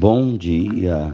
Bom dia,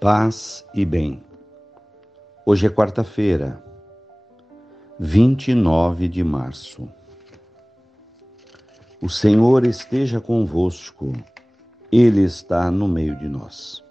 paz e bem. Hoje é quarta-feira, 29 de março. O Senhor esteja convosco, Ele está no meio de nós.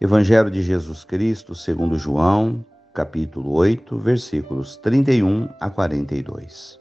Evangelho de Jesus Cristo, segundo João, capítulo 8, versículos 31 a 42.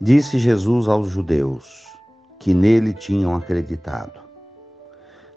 Disse Jesus aos judeus que nele tinham acreditado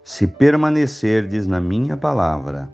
se permanecerdes na minha palavra,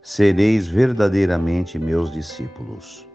sereis verdadeiramente meus discípulos.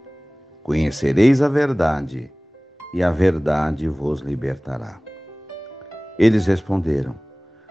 Conhecereis a verdade, e a verdade vos libertará. Eles responderam: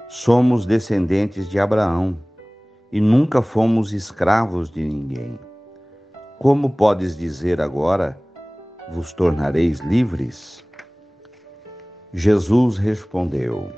Somos descendentes de Abraão e nunca fomos escravos de ninguém. Como podes dizer agora, vos tornareis livres? Jesus respondeu: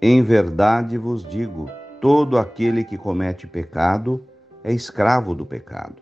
em verdade vos digo: todo aquele que comete pecado é escravo do pecado.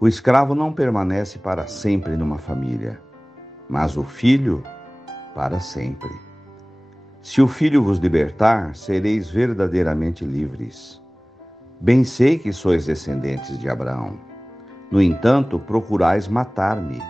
O escravo não permanece para sempre numa família, mas o filho para sempre. Se o filho vos libertar, sereis verdadeiramente livres. Bem sei que sois descendentes de Abraão. No entanto, procurais matar-me,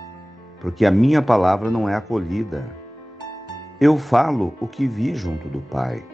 porque a minha palavra não é acolhida. Eu falo o que vi junto do Pai.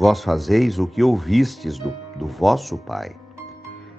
Vós fazeis o que ouvistes do, do vosso Pai.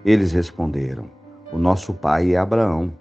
Eles responderam: O nosso pai é Abraão.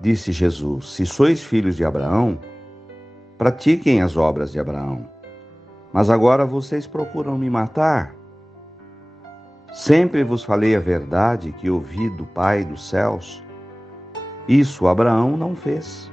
Disse Jesus: Se sois filhos de Abraão, pratiquem as obras de Abraão. Mas agora vocês procuram me matar. Sempre vos falei a verdade que ouvi do Pai dos céus. Isso Abraão não fez.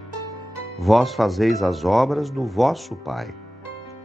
Vós fazeis as obras do vosso pai.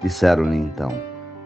Disseram-lhe então: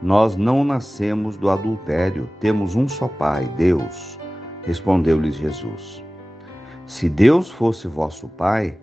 Nós não nascemos do adultério, temos um só pai, Deus. Respondeu-lhes Jesus: Se Deus fosse vosso pai,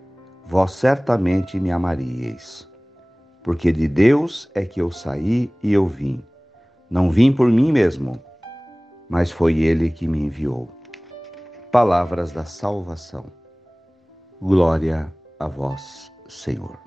vós certamente me amaríeis. Porque de Deus é que eu saí e eu vim. Não vim por mim mesmo, mas foi ele que me enviou. Palavras da salvação. Glória a vós, Senhor.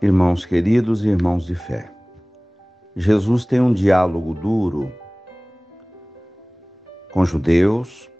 Irmãos queridos e irmãos de fé, Jesus tem um diálogo duro com judeus,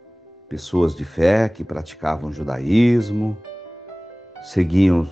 pessoas de fé que praticavam judaísmo, seguiam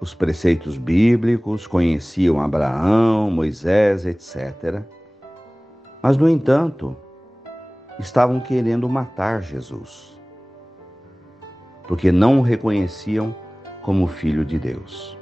os preceitos bíblicos, conheciam Abraão, Moisés, etc. Mas, no entanto, estavam querendo matar Jesus, porque não o reconheciam como filho de Deus.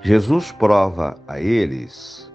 Jesus prova a eles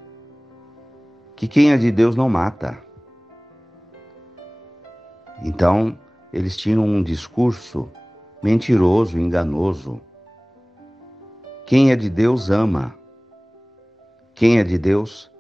que quem é de Deus não mata. Então, eles tinham um discurso mentiroso, enganoso. Quem é de Deus ama. Quem é de Deus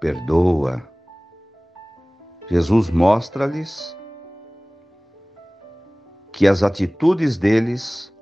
perdoa. Jesus mostra-lhes que as atitudes deles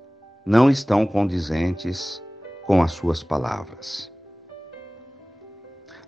não estão condizentes com as suas palavras.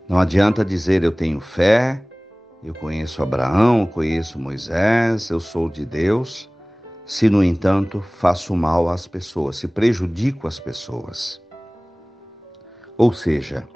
Não adianta dizer eu tenho fé, eu conheço Abraão, conheço Moisés, eu sou de Deus, se no entanto faço mal às pessoas, se prejudico as pessoas. Ou seja,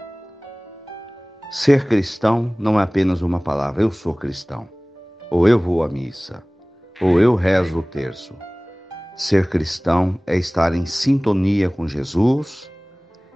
Ser cristão não é apenas uma palavra, eu sou cristão, ou eu vou à missa, ou eu rezo o terço. Ser cristão é estar em sintonia com Jesus.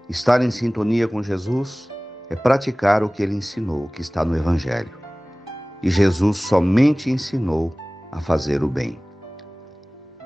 Estar em sintonia com Jesus é praticar o que ele ensinou, que está no Evangelho. E Jesus somente ensinou a fazer o bem.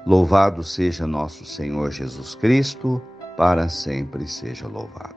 Louvado seja nosso Senhor Jesus Cristo, para sempre seja louvado.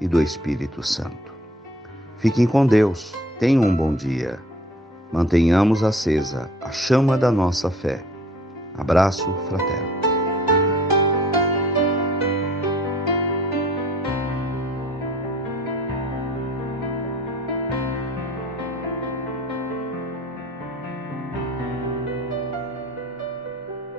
e do Espírito Santo. Fiquem com Deus, tenham um bom dia. Mantenhamos acesa a chama da nossa fé. Abraço fraterno.